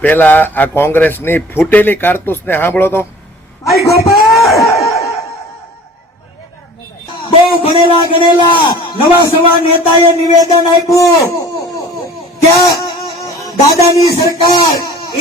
પેલા આ કોંગ્રેસની ફૂટેલી કારતૂસને સાંભળો તો. બહુ ભણેલા ગણેલા, નવા સવા નેતાએ નિવેદન આપ્યું કે દાદાની સરકાર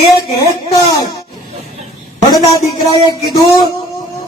એક હેક્ટર ભણના દીકરાએ કીધું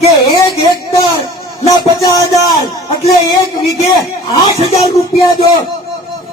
કે એક હેક્ટર ના પચાસ હજાર, એટલે એક વીઘે આઠ હજાર રૂપિયા જો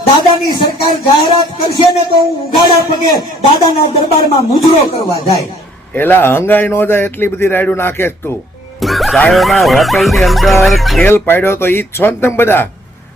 દાદાની સરકાર જાહેરાત કરશે ને તો ઉઘાડા પગે દાદાના દરબારમાં મુજરો કરવા જાય. એલા હંગાઈ નો જાય એટલી બધી રાયડું નાખે તું. ચાયોના હોટલની અંદર ખેલ પાડ્યો તો ઈ જ છો ને તમે બધા?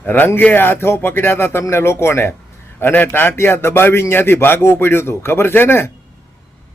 રંગે હાથો પકડ્યા હતા તમને લોકોને. અને ટાંટિયા દબાવીને ત્યાંથી ભાગવું પડ્યું હતું ખબર છે ને?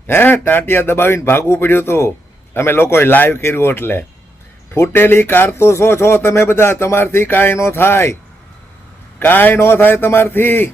હે? ટાંટિયા દબાવીને ભાગવું પડ્યું હતું અમે લોકોએ લાઈવ કર્યું એટલે. ફૂટેલી કારતૂસો છો તમે બધા. તમારથી કાંઈ ન થાય. કાંઈ ન થાય તમારથી.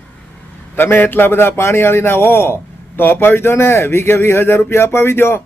તમે એટલા બધા પાણીવાળીના હો, તો અપાવી દો ને, વીઘે વીસ હજાર રૂપિયા અપાવી દો.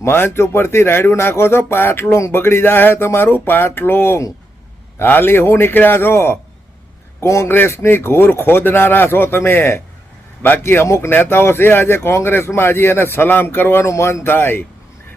મંચ ઉપરથી રાયડું નાખો છો, પાટલોંગ બગડી જાહે તમારું, પાટલોંગ. હાલી હું નીકળ્યા છો. કોંગ્રેસની ઘૂર ખોદનારા છો તમે. બાકી અમુક નેતાઓ છે, આજે કોંગ્રેસમાં હજી એને સલામ કરવાનું મન થાય.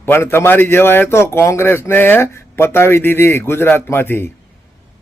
પણ તમારી જેવાએ તો કોંગ્રેસને પતાવી દીધી ગુજરાતમાંથી.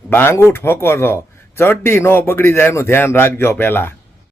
બાંગુ ઠોકો છો. ચડ્ડી ન બગડી જાય એનું ધ્યાન રાખજો પહેલા.